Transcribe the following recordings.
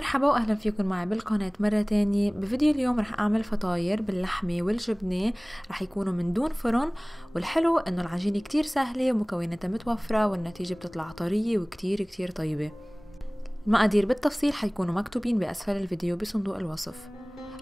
مرحبا واهلا فيكم معي بالقناة مرة تانية. بفيديو اليوم رح أعمل فطاير باللحمة والجبنة. رح يكونوا من دون فرن والحلو إنه العجينة كتير سهلة ومكوناتها متوفرة والنتيجة بتطلع طرية وكتير كتير طيبة. المقادير بالتفصيل حيكونوا مكتوبين بأسفل الفيديو بصندوق الوصف.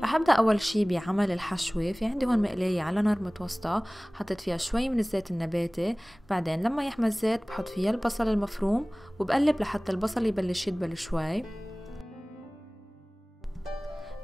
رح أبدأ أول شي بعمل الحشوة. في عندي هون مقلاية على نار متوسطة حطيت فيها شوي من الزيت النباتي. بعدين لما يحمى الزيت بحط فيها البصل المفروم وبقلب لحتى البصل يبلش يدبل شوي.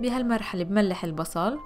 بهالمرحلة بملح البصل.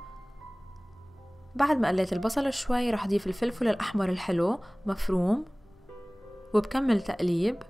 بعد ما قليت البصل شوي رح أضيف الفلفل الأحمر الحلو مفروم وبكمل تقليب.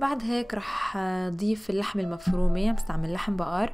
بعد هيك رح أضيف اللحمة المفرومة بستعمل لحم بقر.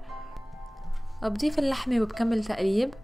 بضيف اللحمة وبكمل تقليب.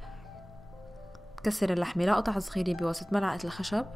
بكسر اللحمة لقطع صغيرة بواسطة ملعقة الخشب.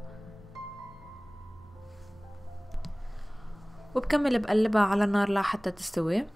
وبكمل بقلبها على النار لحتى تستوي.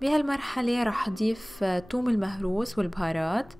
بهالمرحلة رح أضيف توم المهروس والبهارات.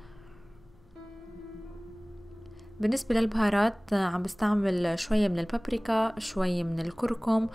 بالنسبة للبهارات عم بستعمل شوية من البابريكا شوية من الكركم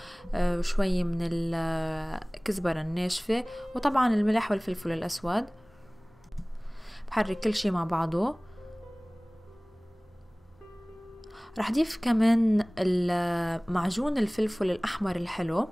شوية من الكزبرة الناشفة وطبعا الملح والفلفل الأسود. بحرك كل شي مع بعضه. رح اضيف كمان معجون الفلفل الأحمر الحلو.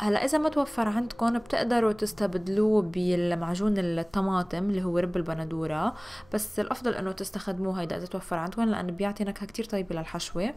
هلا إذا ما توفر عندكم بتقدروا تستبدلوه بالمعجون الطماطم اللي هو رب البندورة بس الأفضل إنه تستخدموه هيدا إذا توفر عندكم لأنه بيعطي نكهة كتير طيبة للحشوة.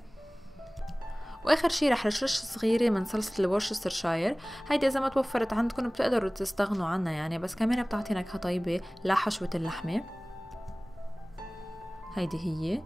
وآخر شي رح رش صغيرة من صلصة الورشسترشاير هيدي إذا ما توفرت عندكم بتقدروا تستغنوا عنها يعني بس كمان بتعطي نكهة طيبة لحشوة اللحمة. هيدي هي.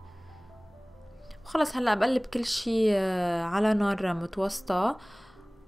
وخلص هلأ بقلب كل شي آه، على نار متوسطة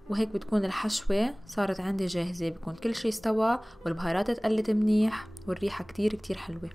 وهيك بتكون الحشوة صارت عندي جاهزة. بكون كل شي استوى والبهارات تقلت منيح والريحة كتير كتير حلوة.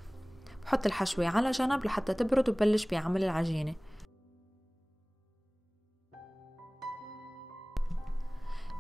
بحط الحشوة على جنب لحتى تبرد وبلش بعمل العجينة.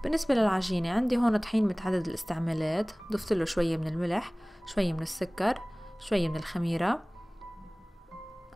بالنسبة للعجينة عندي هون طحين متعدد الاستعمالات. ضفت له شوية من الملح شوية من السكر شوية من الخميرة.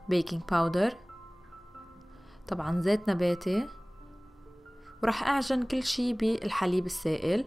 بيكنج باودر طبعا زيت نباتي. وراح أعجن كل شي بالحليب السائل.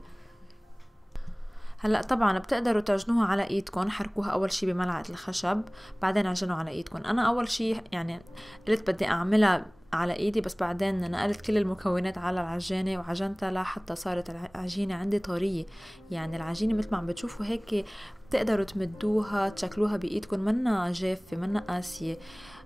هلأ طبعا بتقدروا تعجنوها على إيدكم. حركوها أول شي بملعقة الخشب بعدين عجنوا على إيدكم. أنا أول شي يعني قلت بدي أعملها على إيدي بس بعدين نقلت كل المكونات على العجانة وعجنتها لحتى صارت العجينة عندي طرية. يعني العجينة مثل ما عم بتشوفوا هيك بتقدروا تمدوها تشكلوها بإيدكم منا جافة منا قاسية.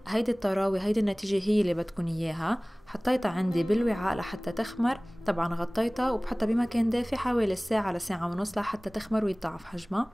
هيدي الطراوة هيدي النتيجة هي اللي بدكم إياها. حطيتها عندي بالوعاء لحتى تخمر. طبعا غطيتها وبحطها بمكان دافي حوالي ساعة لساعة ونص لحتى تخمر ويتضاعف حجمها.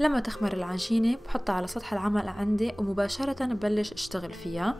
لما تخمر العجينة بحطها على سطح العمل عندي ومباشرة ببلش أشتغل فيها.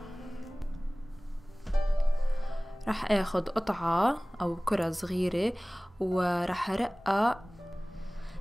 رح اخد قطعة أو كرة صغيرة ورح رقها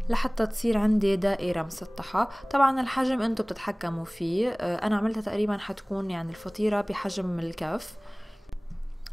لحتى تصير عندي دائرة مسطحة. طبعا الحجم أنتو بتتحكموا فيه. آه، أنا عملتها تقريبا حتكون يعني الفطيرة بحجم الكف.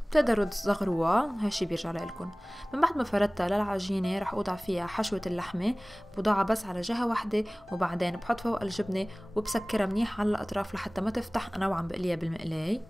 بتقدروا تصغروها هالشي بيرجع لكم من بعد ما فردتها للعجينة رح أوضع فيها حشوة اللحمة. بوضعها بس على جهة واحدة وبعدين بحط فوق الجبنة وبسكرها منيح على الأطراف لحتى ما تفتح. أنا وعم بقليها بالمقلاي.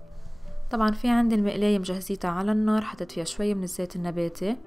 طبعا في عندي المقلاية مجهزيتها على النار حطيت فيها شوية من الزيت النباتي.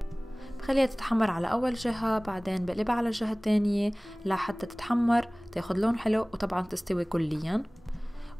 بخليها تتحمر على أول جهة بعدين بقلبها على الجهة التانية لحتى تتحمر تاخد لون حلو وطبعا تستوي كليا.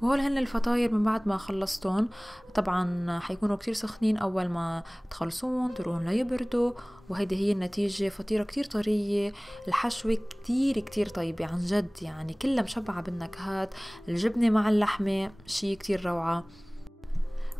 وهول هن الفطاير من بعد ما خلصتهم. طبعا حيكونوا كتير سخنين أول ما تخلصون تروحون ليبردوا. وهيدي هي النتيجة فطيرة كتير طرية الحشوة كتير كتير طيبة عن جد يعني كلها مشبعة بالنكهات. الجبنة مع اللحمة شي كتير روعة.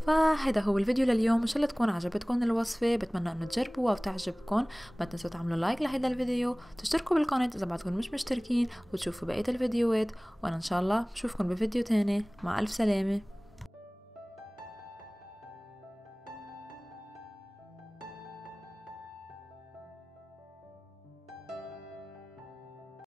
فهذا هو الفيديو لليوم. إن شاء الله تكون عجبتكم الوصفة. بتمنى إنه تجربوها وتعجبكم. ما تنسوا تعملوا لايك لهذا الفيديو. تشتركوا بالقناة إذا بعدكم مش مشتركين وتشوفوا بقية الفيديوهات. وأنا إن شاء الله بشوفكم بفيديو تاني. مع ألف سلامة.